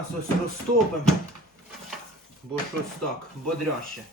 Зараз ось розтопимо. Бо щось так, бодряще.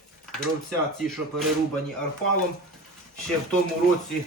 Дровця ці, що перерубані арпалом, ще в тому році,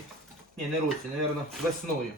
ні, не році, мабуть, весною.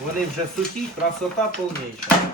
Вони вже сухі, красота повніша.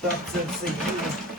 Так, це все діло.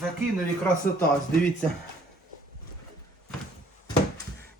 Закинув і красота, дивіться.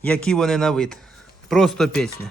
Які вони на вид. Просто пісня.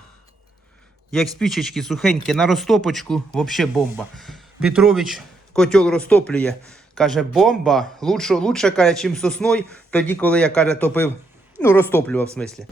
Як спічечки сухенькі, на розтопочку взагалі бомба. Петрович котел розтоплює. Каже, бомба. Лучше, лучше каже, чим сосною, тоді, коли я каже, топив, ну, розтоплював в смислі.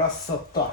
Красота.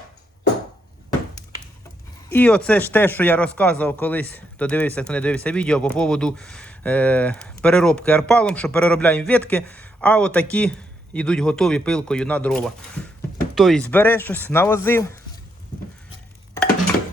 І оце ж те, що я розказував колись, хто дивився, хто не дивився відео по поводу е, переробки арпалом, що переробляємо ветки, а отакі йдуть готові пилкою на дрова. Тобто береш щось, навозив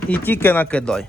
і тільки накидай.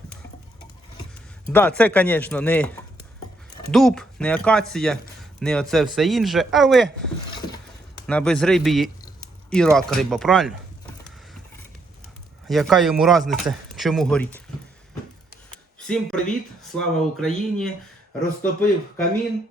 Да, це, звісно, не дуб, не акація, не оце все інше, але на безрибі і рак риба, правильно? Яка йому різниця, чому горіть? Всім привіт! Слава Україні! Розтопив камін,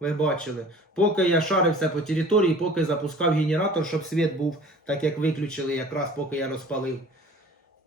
ви бачили. Поки я шарився по території, поки запускав генератор, щоб світ був, так як виключили, якраз поки я розпалив.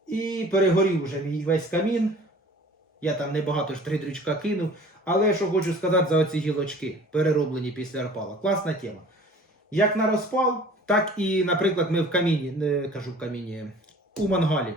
І перегорів вже мій весь камін. Я там небагато ж три дрючка кинув. Але що хочу сказати за оці гілочки, перероблені після арпала. Класна тема. Як на розпал, так і, наприклад, ми в каміні, не кажу в каміні, у мангалі.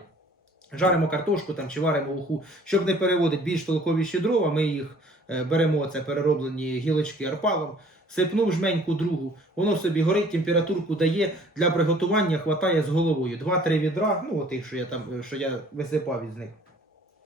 Жаримо картошку там, чи варимо уху. Щоб не переводити більш толковіші дрова, ми їх е, беремо, це перероблені гілочки арпалом, сипнув жменьку другу, воно собі горить, температурку дає, для приготування хватає з головою. 2-3 відра, ну от тих, що я там, що я висипав із них,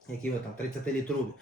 які ви там 30-літрові.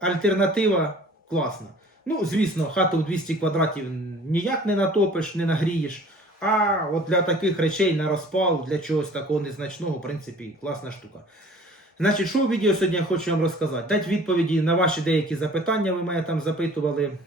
Альтернатива класна. Ну, звісно, хату в 200 квадратів ніяк не натопиш, не нагрієш. А от для таких речей на розпал, для чогось такого незначного, в принципі, класна штука. Значить, що в відео сьогодні я хочу вам розказати? Дати відповіді на ваші деякі запитання, ви мене там запитували.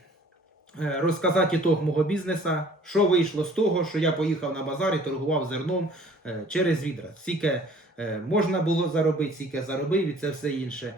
Е, Розказати ітог мого бізнеса, що вийшло з того, що я поїхав на базар і торгував зерном е, через відра. Скільки е, можна було заробити, скільки заробив і це все інше.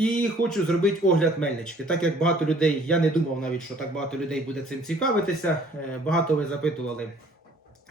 І хочу зробити огляд мельнички. Так як багато людей, я не думав навіть, що так багато людей буде цим цікавитися. Е, Багато ви запитували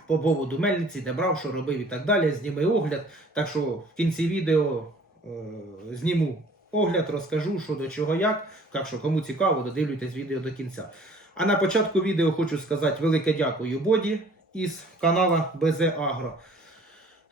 по поводу мельниці, де брав, що робив і так далі. Зніми огляд. Так що в кінці відео е, зніму огляд, розкажу, що до чого як. Так що, кому цікаво, додивлюйтесь відео до кінця. А на початку відео хочу сказати велике дякую Боді із канала БЗ Агро.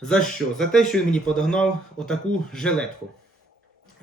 За що? За те, що він мені подогнав отаку жилетку.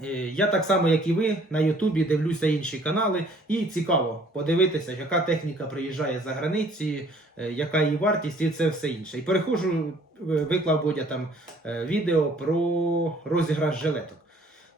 Е, Я так само, як і ви, на Ютубі дивлюся інші канали, і цікаво подивитися, яка техніка приїжджає за границі, е, яка її вартість і це все інше. І переходжу, е, виклав Бодя там відео про розіграш жилеток.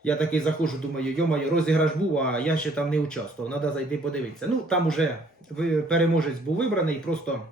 Я такий заходжу, думаю, йомаю, розіграш був, а я ще там не участвував, треба зайти подивитися. Ну, там уже переможець був вибраний, просто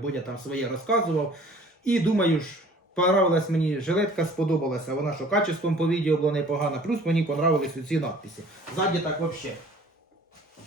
Бодя там своє розказував. І думаю ж, понравилась мені жилетка, сподобалася. Вона що качеством по відео була непогана, плюс мені понравились ці надписи. Ззаді так взагалі.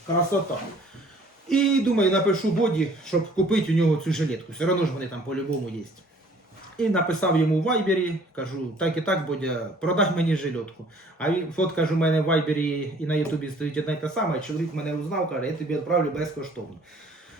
Красота. І думаю, напишу Боді, щоб купити у нього цю жилетку. Все одно ж вони там по-любому є. І написав йому в Вайбері, кажу, так і так, Бодя, продай мені жилетку. А він, фотка кажу, у мене в Вайбері і на Ютубі стоїть одна й та сама, чоловік мене узнав, каже, я тобі відправлю безкоштовно.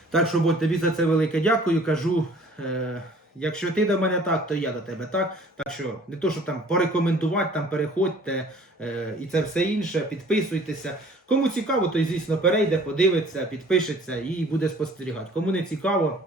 Так що, Бодь, тобі за це велике дякую. Кажу, е, якщо ти до мене так, то я до тебе так. Так що не то, що там порекомендувати, там переходьте е, і це все інше, підписуйтеся. Кому цікаво, той, звісно, перейде, подивиться, підпишеться і буде спостерігати. Кому не цікаво,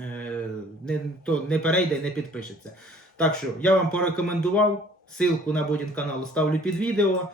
е, не, то не перейде і не підпишеться. Так що я вам порекомендував. Ссылку на Бодін канал ставлю під відео.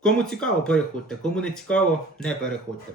Кому цікаво, переходьте. Кому не цікаво, не переходьте.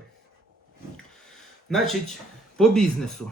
Значить, по бізнесу.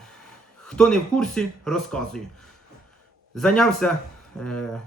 Хто не в курсі, розказую. Зайнявся е,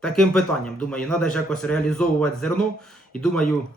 таким питанням. Думаю, треба ж якось реалізовувати зерно. І думаю,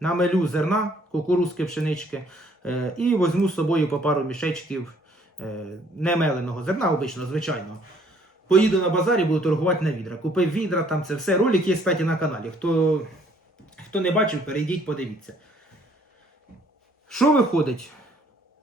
намелю зерна, кукурузки, пшенички, е, і візьму з собою по пару мішечків е, немеленого зерна, обичного, звичайного. Поїду на базарі, буду торгувати на відра. Купив відра, там це все. Ролик є кстати, на каналі. Хто, хто не бачив, перейдіть, подивіться. Що виходить?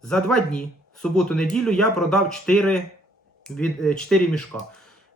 За два дні, суботу-неділю, я продав 4, від, е, 4 мішка.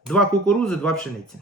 Два кукурузи, два пшениці.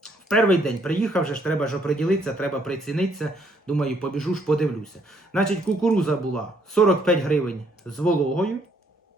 В перший день приїхав, вже ж треба ж оприділитися, треба прицінитися. Думаю, побіжу ж подивлюся. Значить, кукуруза була 45 гривень з вологою.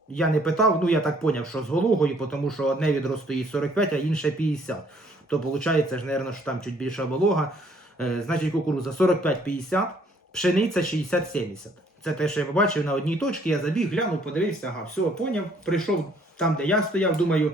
Я не питав, ну я так поняв, що з вологою, тому що одне відро стоїть 45, а інше 50. То виходить, ж, мабуть, що там чуть більша волога. Е, значить, кукуруза 45-50, пшениця 60-70. Це те, що я побачив на одній точці, я забіг, глянув, подивився, ага, все, поняв, прийшов там, де я стояв, думаю,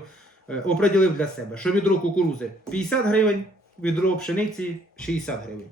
е, оприділив для себе, що відро кукурузи 50 гривень, відро пшениці 60 гривень.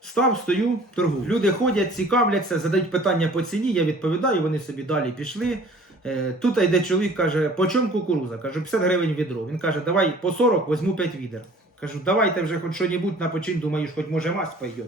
Став, стою, торгую. Люди ходять, цікавляться, задають питання по ціні, я відповідаю, вони собі далі пішли. Е, Тут йде чоловік, каже, по чому кукуруза? Кажу, 50 гривень відро. Він каже, давай по 40 візьму 5 відер. Кажу, давайте вже хоч що-небудь на почин, думаю, хоч може мазь пойде.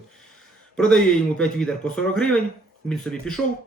Продаю йому 5 відер по 40 гривень, він собі пішов.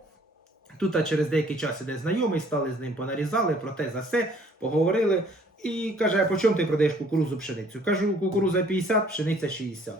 Тут а через деякий час іде знайомий, стали з ним понарізали, про те за все, поговорили. І каже, а по чому ти продаєш кукурузу пшеницю? Кажу, кукуруза 50, пшениця 60.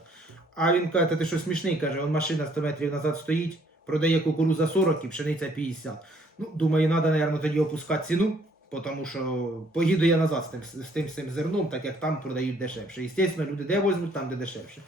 А він каже, «Та ти що смішний, каже, он машина 100 метрів назад стоїть, продає кукуруза 40 і пшениця 50. Ну, думаю, треба, мабуть, тоді опускати ціну, тому що поїду я назад з тим, з тим, з тим зерном, так як там продають дешевше. І, Звісно, люди де возьмуть, там де дешевше.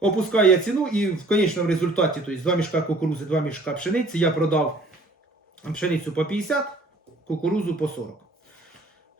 Опускаю ціну і в конечному результаті, тобто 2 мішка кукурузи, 2 мішка пшениці, я продав пшеницю по 50, кукурузу по 40.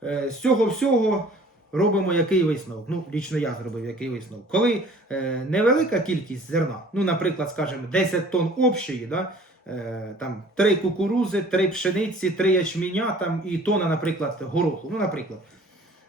Е, З цього всього робимо який висновок? Ну, лічно я зробив який висновок. Коли е, невелика кількість зерна, ну, наприклад, скажімо, 10 тонн общої, да, е, там 3 кукурузи, 3 пшениці, 3 ячменя там, і тона, наприклад, гороху. Ну, наприклад.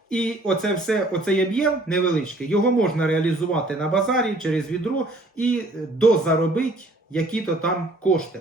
І оце все, оцей об'єм невеличкий, його можна реалізувати на базарі через відро і е, дозаробити які-то там кошти.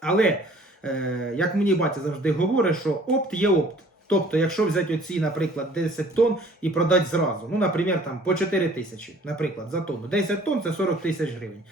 Але, е, як мені батя завжди говорить, що опт є опт. Тобто, якщо взяти оці, наприклад, 10 тонн і продати зразу, ну, наприклад, там по 4 тисячі, наприклад, за тонну. 10 тонн це 40 тисяч гривень.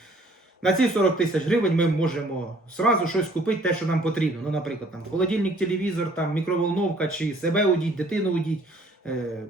На ці 40 тисяч гривень ми можемо зразу щось купити, те, що нам потрібно. Ну, наприклад, там холодильник, телевізор, там мікроволновка, чи себе удіть, дитину удіть,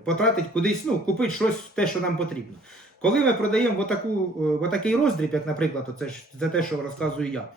потратить кудись, ну, купити щось, те, що нам потрібно. Коли ми продаємо в, отаку, е, отакий роздріб, як, наприклад, оце за те, що розказую я,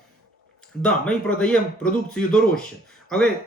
да, ми продаємо продукцію дорожче, але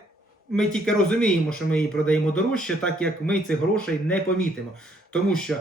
ми тільки розуміємо, що ми її продаємо дорожче, так як ми цих грошей не помітимо. Тому що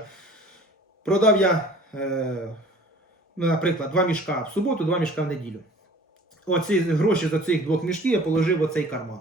продав я, е, ну, наприклад, два мішка в суботу, два мішка в неділю. Оці гроші за цих двох мішків я положив в оцей карман.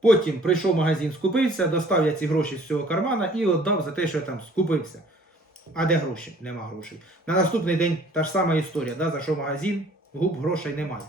Потім прийшов в магазин, скупився, достав я ці гроші з цього кармана і віддав за те, що я там скупився. А де гроші? Нема грошей. На наступний день та ж сама історія, да, зайшов в магазин, губ грошей немає.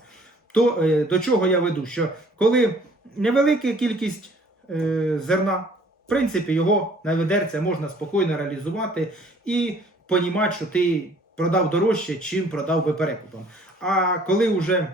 То е, до чого я веду? Що коли невелика кількість е, зерна, в принципі, його на ведерце можна спокійно реалізувати і понімати, що ти продав дорожче, чим продав би перекупом. А коли вже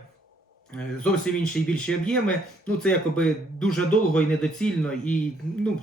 зовсім інші і більші об'єми, ну це якоби дуже довго і недоцільно, і ну,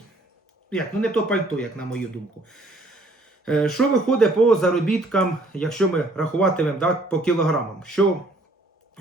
як, ну не то пальто, як на мою думку. Е, Що виходить по заробіткам, якщо ми рахуватимемо так, по кілограмам? Що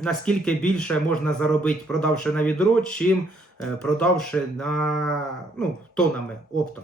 наскільки більше можна заробити, продавши на відро, чим е, продавши на ну, тонами оптом?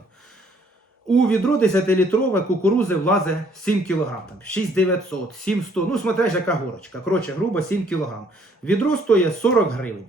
У відро 10-літрове кукурузи влазить 7 кг, там, 6900, 700, ну смотря яка горочка. Коротше, грубо 7 кг. Відро стоїть 40 гривень.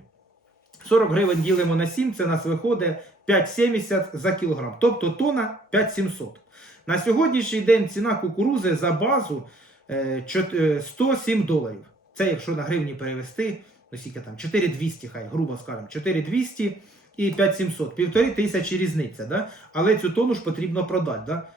40 гривень ділимо на 7, це нас виходить 5,70 за кілограм. Тобто тона 5,700. На сьогоднішній день ціна кукурузи за базу е, чот- е, 107 доларів. Це якщо на гривні перевести, ну скільки там, 4200, хай, грубо скажемо, 4200 і 5700. Півтори тисячі різниця, да? але цю тону ж потрібно продати. Да?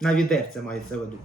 На відерце мається в виду.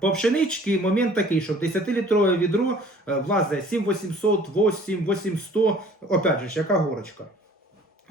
По пшеничці момент такий, що в 10-літрове відро е, влазить 7800, 8, 8100, опять же, яка горочка.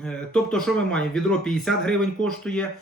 Е, Тобто, що ми маємо? Відро 50 гривень коштує,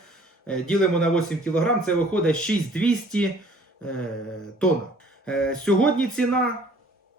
е, ділимо на 8 кг, це виходить 6200 е, тонна. Е, Сьогодні ціна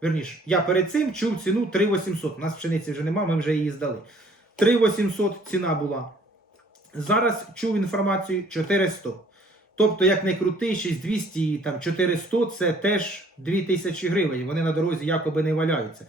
Верніше, я перед цим чув ціну 3800. У нас пшениці вже нема, ми вже її здали. 3800 ціна була. Зараз чув інформацію 400. Тобто, як не крути, 6200 і там 400 це теж 2000 гривень. Вони на дорозі якоби не валяються.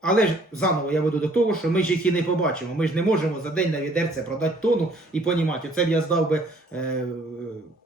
Але ж заново я веду до того, що ми ж їх і не побачимо. Ми ж не можемо за день на відерце продати тонну і понімати, оце б я здав би е,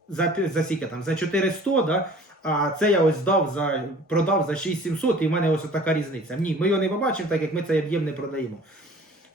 за, за скільки там, за 400, да? а це я ось здав за, продав за 6700 і в мене ось така різниця. Ні, ми його не побачимо, так як ми цей об'єм не продаємо.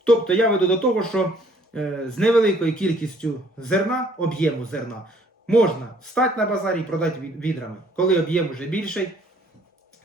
Тобто я веду до того, що е, з невеликою кількістю зерна, об'єму зерна, можна стати на базарі і продати відрами. Коли об'єм вже більший,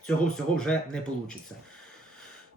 цього всього вже не вийде.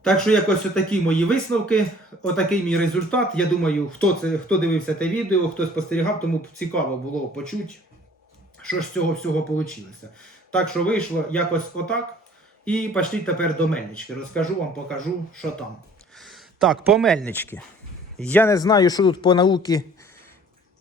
Так що якось отакі мої висновки, отакий мій результат. Я думаю, хто це, хто дивився те відео, хто спостерігав, тому цікаво було почути, що з цього всього вийшло. Так що вийшло якось отак. І пішли тепер до мельнички. Розкажу вам, покажу, що там. Так, по мельнички. Я не знаю, що тут по науці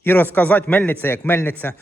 і розказати мельниця як мельниця.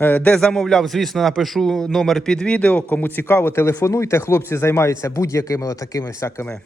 Е, Де замовляв, звісно, напишу номер під відео. Кому цікаво, телефонуйте. Хлопці займаються будь-якими такими всякими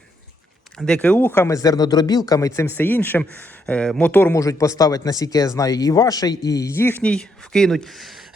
ДКУхами, зернодробілками і цим все іншим. Е, Мотор можуть поставити, наскільки я знаю, і ваш, і їхній вкинуть.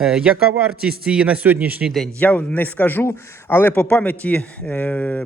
Е, Яка вартість її на сьогоднішній день? Я не скажу, але по пам'яті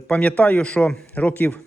пам'ятаю, що років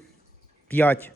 5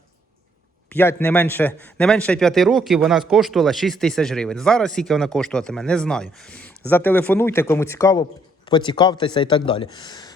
5 не менше, не менше 5 років вона коштувала 6 тисяч гривень. Зараз скільки вона коштуватиме, не знаю. Зателефонуйте, кому цікаво, поцікавтеся і так далі.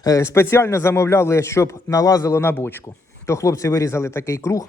Е, спеціально замовляли, щоб налазило на бочку. То хлопці вирізали такий круг,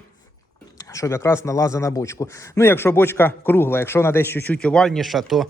щоб якраз налазило на бочку. Ну, якщо бочка кругла, якщо вона десь чуть-чуть овальніша, то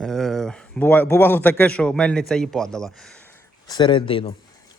е, бувало таке, що мельниця і падала всередину.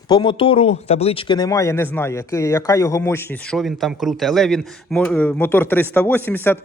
По мотору таблички немає, не знаю, яка, його мощність, що він там крутить. Але він е, мотор 380,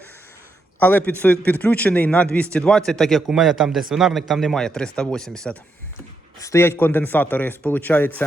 але підключений на 220, так як у мене там, де свинарник, там немає 380. Стоять конденсатори, виходить.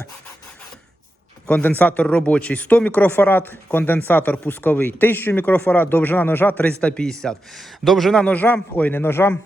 Конденсатор робочий 100 мікрофарад, конденсатор пусковий 1000 мікрофарад, довжина ножа 350. Довжина ножа, ой, не ножа,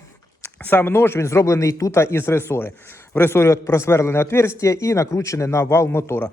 сам нож він зроблений тут із ресори. В ресорі просверлене отверстие і накручене на вал мотора.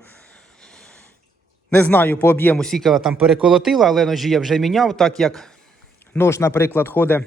Не знаю по об'єму, скільки вона там переколотила, але ножі я вже міняв, так як нож, наприклад, ходить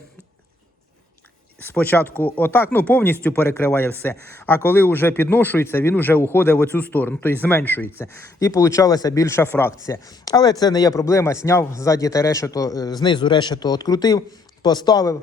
спочатку отак, ну повністю перекриває все. А коли вже підношується, він вже уходить в оцю сторону, тобто зменшується. І получалася більша фракція. Але це не є проблема. Сняв ззаді те решето, е, знизу решето відкрутив, поставив,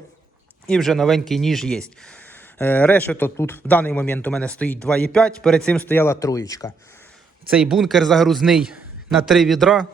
і вже новенький ніж є. Е, Решето тут в даний момент у мене стоїть 2,5, перед цим стояла троєчка. Цей бункер загрузний на 3 відра.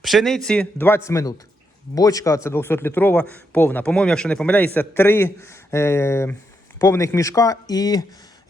Пшениці 20 минут. Бочка, це 200-літрова, повна. По-моєму, якщо не помиляюся, три е, повних мішка і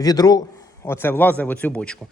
відро оце влазить в оцю бочку.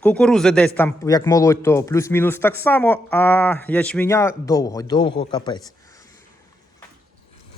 Кукурузи десь там, як молоть, то плюс-мінус так само, а ячменя довго, довго капець.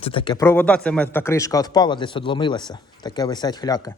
Це таке провода, це мене та кришка відпала, десь одломилася. Таке висять хляка.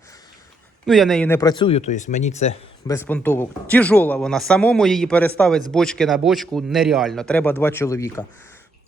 Ну, я нею не працюю, тобто мені це безпонтово. Тяжола вона. Самому її переставити з бочки на бочку нереально. Треба два чоловіка.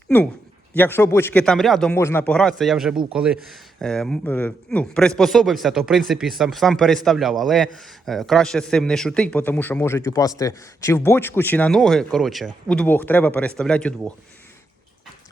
Ну, якщо бочки там рядом, можна погратися. Я вже був, коли е, е, ну, приспособився, то в принципі сам, сам переставляв. Але е, краще з цим не шутить, тому що можуть упасти чи в бочку, чи на ноги. Коротше, удвох треба переставляти удвох.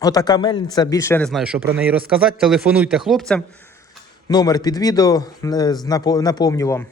Отака мельниця, більше я не знаю, що про неї розказати. Телефонуйте хлопцям. Номер під відео е, напомню вам.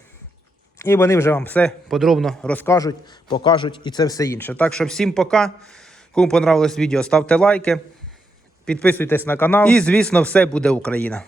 І вони вже вам все подробно розкажуть, покажуть і це все інше. Так що всім пока. Кому понравилось відео, ставте лайки, підписуйтесь на канал. І, звісно, все буде Україна.